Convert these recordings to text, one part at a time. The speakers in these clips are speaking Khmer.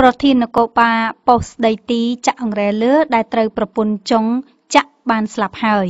ប្រធាននគរបាលប៉ុស្តិ៍ស្ដីទីចាក់អង្រែលើ ដែលត្រូវប្រពន្ធចុងចាក់បានស្លាប់ហើយ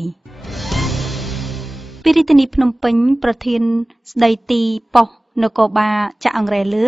ពីរាជធានីភ្នំពេញ ប្រធានស្ដីទីប៉ុស្តិ៍នគរបាលចាក់អង្រែលើ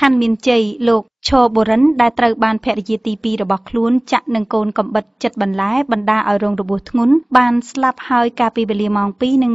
ខណ្ឌមានជ័យលោក ឈបូរិនដែលត្រូវបានភរិយាទី2របស់ខ្លួនចាក់នឹងកូនកំបិតចិត្តបន្លែបណ្ដាឲ្យរងរបួសធ្ងន់បានស្លាប់ហើយកាលពីវេលាម៉ោង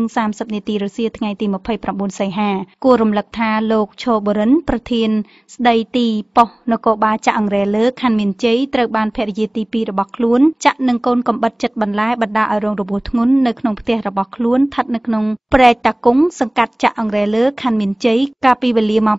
2:30នាទីរសៀលថ្ងៃទី29សីហាគួររំលឹកថាលោកឈបូរិនប្រធានស្ដីទីប៉ុស្តិ៍នគរបាលចាក់អង្រែលើខណ្ឌមានជ័យត្រូវបានភរិយាទី2របស់ខ្លួនចាក់នឹងកូនកំបិតចិត្តបន្លែបណ្ដាឲ្យរងរបួសធ្ងន់នៅក្នុងផ្ទះរបស់ខ្លួនស្ថិតនៅក្នុងព្រែកតាគង់សង្កាត់ចាក់អង្រែលើខណ្ឌមានជ័យកាលពីវេលាម៉ោង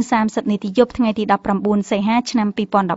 8:30នាទីយប់ថ្ងៃទី19សីហាឆ្នាំ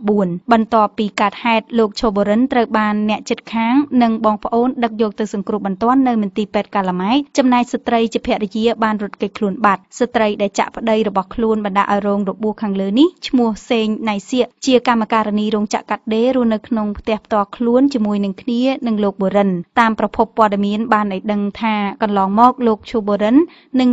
2014បន្ទាប់ពីកើតហេតុលោកឈូបូរិនត្រូវបានអ្នកជិតខាងនិងបងប្អូនដឹកយកទៅសង្គ្រោះបន្ទាន់នៅមន្ទីរពេទ្យកាឡាម៉ែតចំណែកស្ត្រីជាភរិយាបានរត់គេចខ្លួនបាត់ស្ត្រីដែលចាក់ប្តីរបស់ខ្លួនបណ្ដាឲ្យរងរបួសខាងលើនេះឈ្មោះសេងណៃសៀកជាកម្មការិនីរោងចក្រកាត់ដេររស់នៅក្នុងផ្ទះផ្ទាល់ខ្លួនជាមួយនឹងគ្នានឹងលោកបូរិនតាមប្រភពព័ត៌មានបានឲ្យដឹងថាកន្លងមកលោកឈូបូរិននិង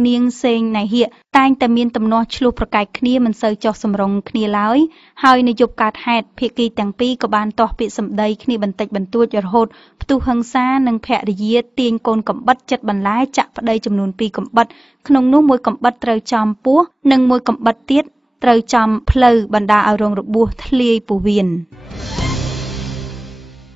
នាងសេងណៃហៀកតែងតែមានទំនាស់ឆ្លោះប្រកែកគ្នាមិនសូវចុះសម្រុងគ្នាឡើយហើយនៅយប់កើតហេតុភាគីទាំងពីរក៏បានទាស់ពាក្យសម្ដីគ្នាបន្តិចបន្តួចរហូតផ្ទុះហិង្សានិងភរិយាទាញកូនកំបិតចិត្តបន្លែចាក់ប្តីចំនួន2កំបិតក្នុងនោះមួយកំបិតត្រូវចំពោះនិងមួយកំបិតទៀតត្រូវចំផ្លូវបណ្ដាឲ្យរងរបួសធ្លាយពោះវៀន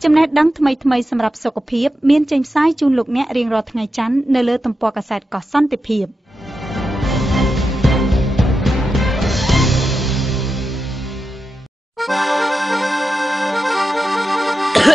ចំណេះដឹងថ្មីថ្មីសម្រាប់សុខភាព មានចេញផ្សាយជូនលោកអ្នករៀងរាល់ថ្ងៃច័ន្ទនៅលើទំព័រកាសែតកោះសន្តិភាព។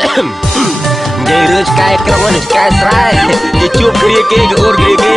និយាយរឿងឆ្កែក្រុងនិងឆ្កែស្រែគេជួបគ្រាគេក៏អួតគ្រាគេ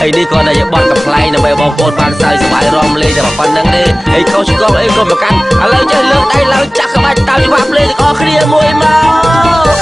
ហើយនេះគាត់តែជាបត់កំ pl ែងដើម្បីបងប្អូនបានសើចសប្បាយរំលេងតែប៉ុណ្្នឹងទេហើយខុសឆ្គងអីក៏មិនកាន់ឥឡូវចេះលើកដៃឡើងចាក់ក្បាច់តាមច្បាប់លេងទាំងអស់គ្នាមួយមក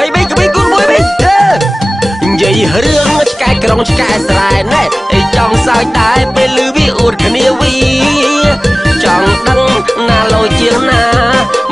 អីបេកបេគូមួយបេនិយាយរឿងឆ្កែក្រុងឆ្កែស្រែណែអីចង់សើចតែពេលឮ ណាលោជាណា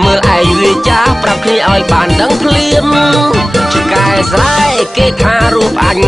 មើលឯងវាចាស់ប្រាប់គ្នាឲ្យបានដឹងភ្លាមឆ្កែស្រែគេថារូបអញ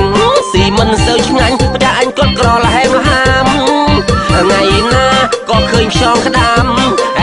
ស៊ីមិនសូវឆ្ងាញ់តែអញគាត់ក្រលហែមលហាមថ្ងៃណាក៏ឃើញខ្យងក្តាម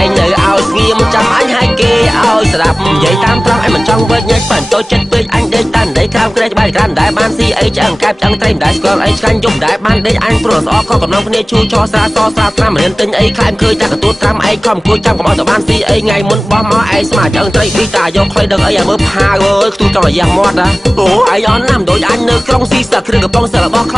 ឯងនៅឲ្យស្ងៀមចាំអញឲ្យគេឲ្យស្ដាប់និយាយតាមត្រង់ឯងមិនចង់វិចញ៉ាច់ប៉ិនតូចចិត្តពេកអញដេកតាន់ ដីក្រៅក្រែកបាយក្រានដែលបានស៊ីអីឆ្អឹងកែបឆ្អឹងត្រីមិនដែលស្គាល់អីឆ្កាញ់យំដែលបានដេកអញព្រោះស្អកខកកំណងគ្នាឈូចោស្រាសស្រាត្រាំរៀនទិញអីខ្លែមឃើញតែកទួតត្រាំឯងខំគួចចាំកុំឲ្យទៅបានស៊ីអីថ្ងៃមុនបោះមកឯងស្មាឆ្អឹងត្រីប៊ីតាយកខ្លីដឹងអីឲ្យមើលផាវអើយខ្ទូចចង់ឲ្យយ៉ាមាត់ណាអូឯងអន់ណាំដូចអញនៅក្រុងស៊ីស្ទើគ្រឿងកំប៉ុងសិលរបស់ខ្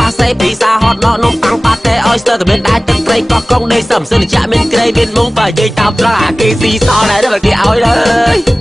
លះសេភីសាហតដកនំប៉ាំងប៉ាតេឲ្យស្ទើតែមានដែរទឹកត្រីកោះកងដេកសឹមសិនចាក់មានក្រៃមានមុងបើនិយាយតាមត្រង់អាគេស៊ីសដែរដល់គេឲ្យលើស្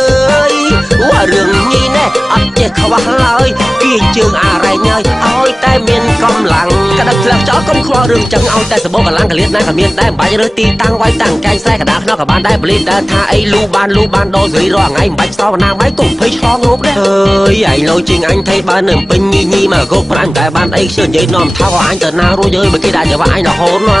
ខ្វះឡើយគៀជើងអារែងហើយឲ្យតែមានកម្លាំងក្តាប់ឆ្លាស់ចោលកុំខ្វល់រឿងចឹងឲ្យតែសបោកម្លាំងកលៀតណាក៏មានដែរបាច់រើសទីតាំងវាយតាំងកែងស្រែកដាខ្នោះក៏បានដែរបលីដែរថាអីលូបានលូបានដោសេរីរាល់ថ្ងៃមិនបាច់សោណាបាយកុំភ័យឆ្លងរូបដែរអើយឯងលោជាងអញថៃបាននៅពេញញីញីមកកោកប្រាំងតែបានអីខ្ញុំនិយាយនាំថោអញទៅណារួចអើយបើគេដាក់ច្បាប់អញរហូតណា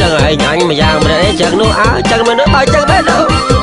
ចឹងឯងអញម្យ៉ាងម្នាក់អីចឹងនោះអើចឹងមនុស្សបើចឹងមែន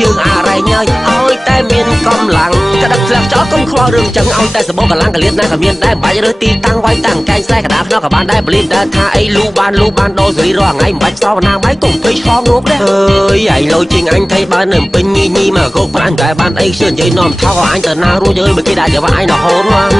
ជើងអារែងហើយឲ្យតែមានកម្លាំងក្តាប់ឆ្លាក់ចោលកុំខ្លោរឿងចឹងឲ្យតែសម្បូរកម្លាំងកលៀតណាក៏មានដែរបាច់រើសទីតាំងវាយតាំងកែងខ្សែកដាលភ្នោះក៏បានដែរបលីនដែរថាអីលូបានលូបានដោសេរីរាល់ថ្ងៃមិនបាច់សោកណាបាយកុំពេកឆោងរោគទេអើយឯងលោជិញអញថៃបាននៅពេញញីញីមកកោកប្រាញ់តែបានអីខ្ញុំនិយាយនាំថោកអញទៅណារួចអើយបើគេដាក់ចង្វាក់អញដល់ហូនមក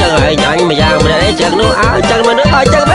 ចឹងឯងអញម្យ៉ាងម្នាក់ឯងចឹងនោះអើចឹងមនុស្សឲ្យចឹង